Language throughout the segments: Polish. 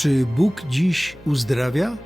Czy Bóg dziś uzdrawia?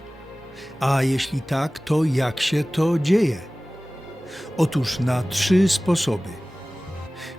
A jeśli tak, to jak się to dzieje? Otóż na trzy sposoby.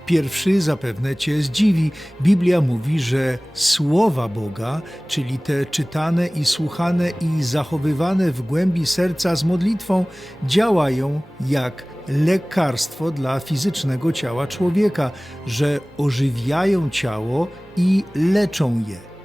Pierwszy zapewne Cię zdziwi. Biblia mówi, że słowa Boga, czyli te czytane i słuchane i zachowywane w głębi serca z modlitwą, działają jak lekarstwo dla fizycznego ciała człowieka, że ożywiają ciało i leczą je.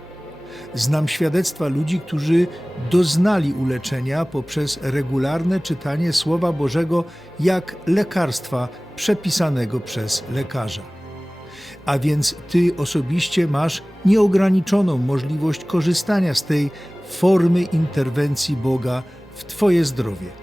Znam świadectwa ludzi, którzy doznali uleczenia poprzez regularne czytanie Słowa Bożego jak lekarstwa przepisanego przez lekarza. A więc ty osobiście masz nieograniczoną możliwość korzystania z tej formy interwencji Boga w Twoje zdrowie.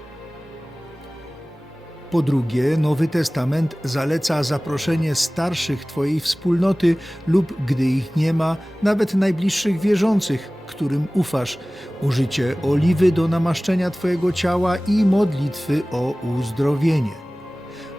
Po drugie, Nowy Testament zaleca zaproszenie starszych Twojej wspólnoty lub, gdy ich nie ma, nawet najbliższych wierzących, którym ufasz, użycie oliwy do namaszczenia Twojego ciała i modlitwy o uzdrowienie.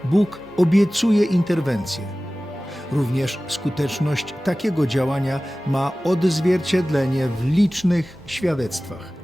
Bóg obiecuje interwencję. Również skuteczność takiego działania ma odzwierciedlenie w licznych świadectwach.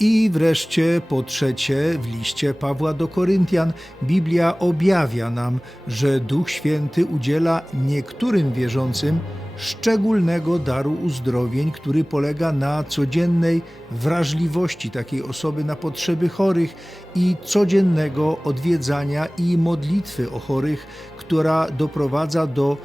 I wreszcie po trzecie, w liście Pawła do Koryntian Biblia objawia nam, że Duch Święty udziela niektórym wierzącym szczególnego daru uzdrowień, który polega na codziennej wrażliwości takiej osoby na potrzeby chorych i codziennego odwiedzania i modlitwy o chorych, która doprowadza do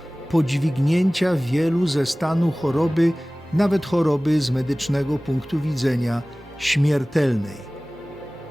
podźwignięcia wielu ze stanu choroby, nawet choroby z medycznego punktu widzenia śmiertelnej.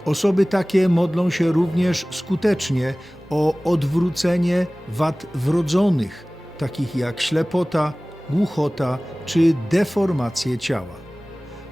Osoby takie modlą się również skutecznie o odwrócenie wad wrodzonych, takich jak ślepota, głuchota czy deformacje ciała.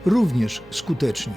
Również skutecznie.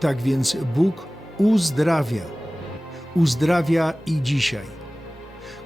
Tak więc Bóg uzdrawia. Uzdrawia i dzisiaj.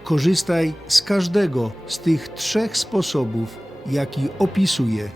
Korzystaj z każdego z tych trzech sposobów, jaki opisuje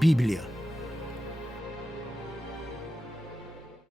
Biblia.